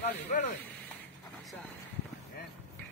dale, verde. Bien.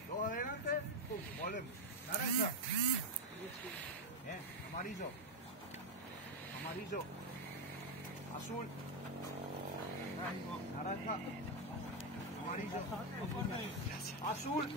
Dos adelante, pum, volvemos. Naranja. Bien, amarillo. Amarillo. Azul. Naranja. Amarillo. Azul.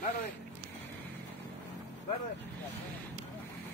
Verde. Verde.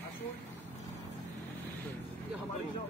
Azul. Amarillo.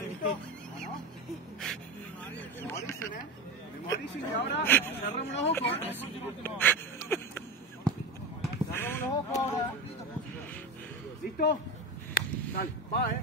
¿Listo? Memoricen, ¿eh? Y ahora cerramos los ojos. Cerramos los ojos ahora. ¿Listo? Dale, va, ¿eh?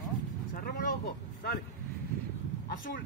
Cerramos los ojos. Dale. Azul.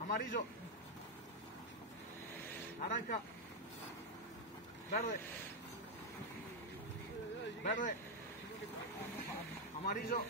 Amarillo. Naranja. Verde. Verde. Amarillo.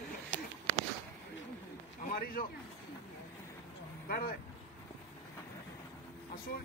Amarillo. Verde. Azul.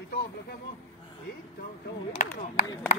Y todos bloqueamos. ¿Sí? ¿Estamos bien o no?